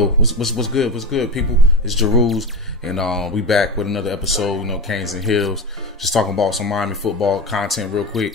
What's, what's, what's good? What's good, people? It's Jeruz, and um, we back with another episode. You know, Canes and Heels, just talking about some Miami football content real quick,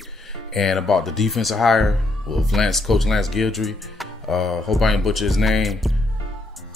and about the defensive hire with Lance, Coach Lance Guidry. Uh, hope I didn't butcher his name.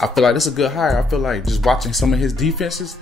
I feel like this is a good hire. I feel like just watching some of his defenses,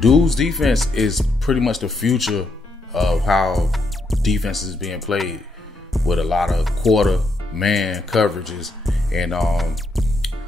dude's defense is pretty much the future of how defense is being played with a lot of quarter man coverages and um,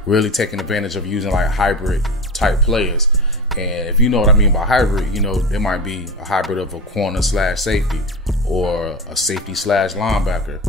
really taking advantage of using like hybrid type players. And if you know what I mean by hybrid, you know, it might be a hybrid of a corner slash safety or a safety slash linebacker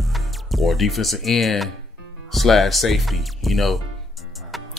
or defensive end slash safety, you know.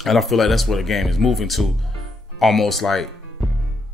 And I feel like that's where the game is moving to. Almost like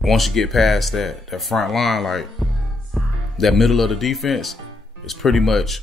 once you get past that that front line, like that middle of the defense is pretty much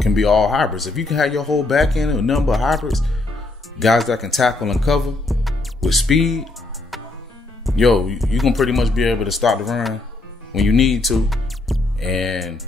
can be all hybrids. If you can have your whole back end a number of hybrids, guys that can tackle and cover with speed, yo, you can pretty much be able to stop the run when you need to and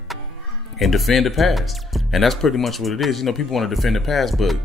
and defend the pass. And that's pretty much what it is. You know, people want to defend the pass, but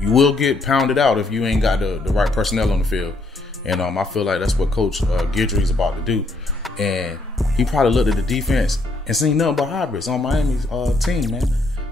you will get pounded out if you ain't got the, the right personnel on the field. And um, I feel like that's what Coach uh, Guidry is about to do. And he probably looked at the defense and seen nothing but hybrids on Miami's uh, team, man.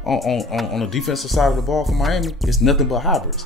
On, on, on the defensive side of the ball for Miami, it's nothing but hybrids.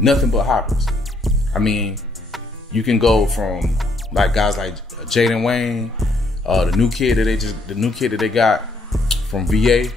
Nothing but hybrids. I mean, you can go from like guys like Jaden Wayne, uh, the new kid that they just the new kid that they got from VA.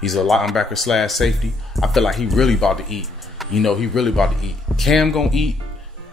He's a linebacker slash safety. I feel like he really about to eat. You know, he really about to eat. Kam gonna eat.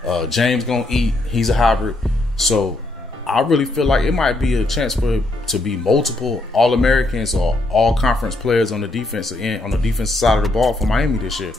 Uh, James gonna eat. He's a hybrid. So I really feel like it might be a chance for to be multiple All Americans or All Conference players on the defense end on the defensive side of the ball for Miami this year.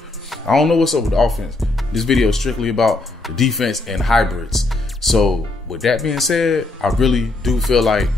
I don't know what's up with the offense. This video is strictly about the defense and hybrids. So with that being said, I really do feel like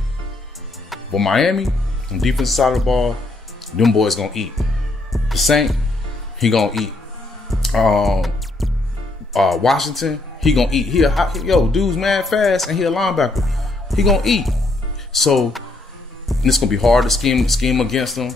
for Miami, on defensive side of the ball, them boys gonna eat. The Saint, he gonna eat. Um, uh, Washington, he gonna eat. He a yo, dude's mad fast and he a linebacker. He gonna eat. So it's gonna be hard to scheme scheme against him.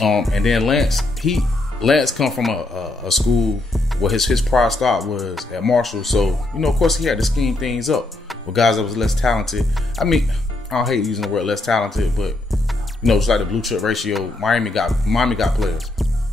Um, and then Lance, he Lance come from a, a, a, school where his his prior stop was at Marshall. So you know, of course, he had to scheme things up with guys that was less talented. I mean, I don't hate using the word less talented, but you know, it's like the blue chip ratio. Miami got Miami got players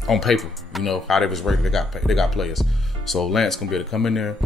on paper. You know how they was rated. They got they got players. So Lance gonna be able to come in there.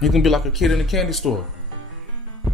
He can be like a kid in a candy store.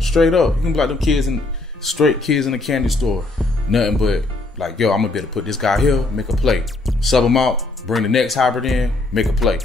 Straight up, You can be like them kids in straight kids in a candy store. Nothing but like, yo, I'm gonna be able to put this guy here, make a play, sub him out, bring the next hybrid in, make a play.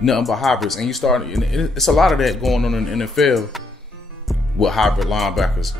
Nothing but hybrids, and you start. It's a lot of that going on in the NFL with hybrid linebackers.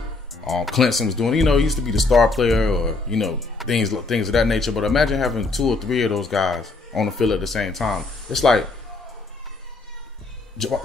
Um, Clemson was doing, you know, he used to be the star player or you know things things of that nature. But imagine having two or three of those guys on the field at the same time. It's like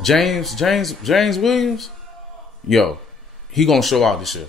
James James James Williams, yo, he gonna show out this year.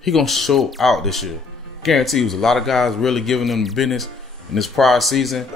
He gonna show out this year. Guarantee you, was a lot of guys really giving them business in this prior season.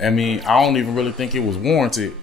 I mean, I don't even really think it was warranted.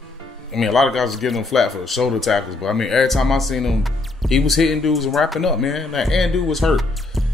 I mean, a lot of guys was giving them flat for the shoulder tackles, but I mean, every time I seen him, he was hitting dudes and wrapping up, man. That and dude was hurt.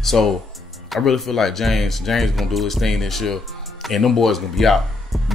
So I really feel like James, James gonna do his thing this year, and them boys gonna be out.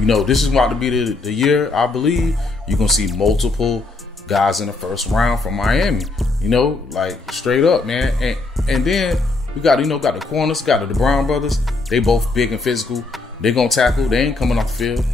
You know, this is about to be the, the year, I believe, you're to see multiple guys in the first round from Miami. You know, like straight up, man. And and then we got, you know, got the corners, got the Brown brothers. They both big and physical. They gonna tackle. They ain't coming off the field.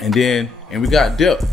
And then, and we got depth.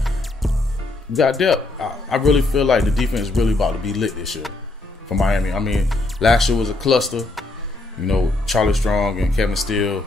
We got depth. I, I really feel like the defense is really about to be lit this year for Miami. I mean, last year was a cluster. You know, Charlie Strong and Kevin Steele.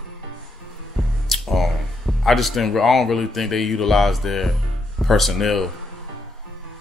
Um, I just didn't. I don't really think they utilized their personnel.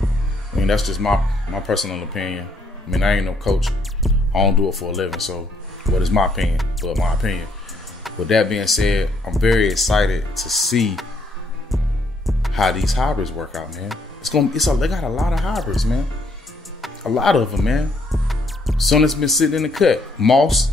I mean, that's just my my personal opinion. I mean, I ain't no coach. I don't do it for a living, so what is my opinion? But my opinion. With that being said, I'm very excited to see how these hybrids work out, man. It's gonna. It's a. They got a lot of hybrids, man. A lot of them, man. Son has been sitting in the cut. Moss,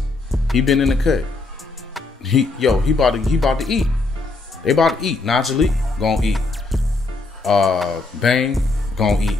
he been in the cut. He, yo, he about to, he about to eat. They about to eat. Najee gonna eat. Uh, Bang gonna eat.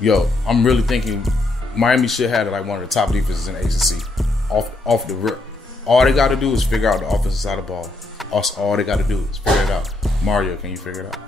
Yo, I'm really thinking Miami should have like one of the top defenses in the ACC. Off off the rip. All they got to do is figure out the offensive side of the ball. All, all they got to do is figure it out. Mario, can you figure it out?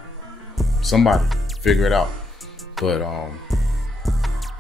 somebody figure it out. But um,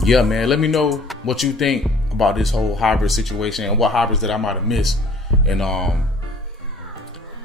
yeah, man, let me know what you think about this whole hybrid situation and what hybrids that I might have missed. And um,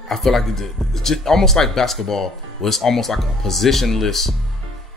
I feel like it's just almost like basketball was almost like a positionless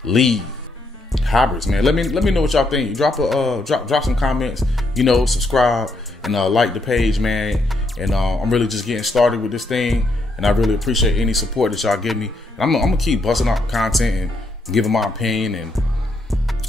league hybrids, man. Let me let me know what y'all think. Drop a uh, drop drop some comments. You know, subscribe and uh, like the page, man. And uh, I'm really just getting started with this thing, and I really appreciate any support that y'all give me. And I'm, I'm gonna keep busting out content and giving my opinion and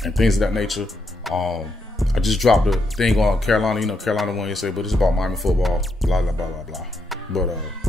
and things of that nature. Um, I just dropped a thing on Carolina. You know, Carolina won yesterday, but it's about Miami football. Blah blah blah blah blah. But uh,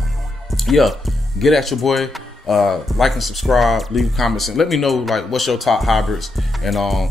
yeah, get at your boy. Uh, like and subscribe, leave comments, and let me know like what's your top hybrids, and um,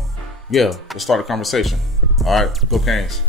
yeah, let's start a conversation. All right, go Canes.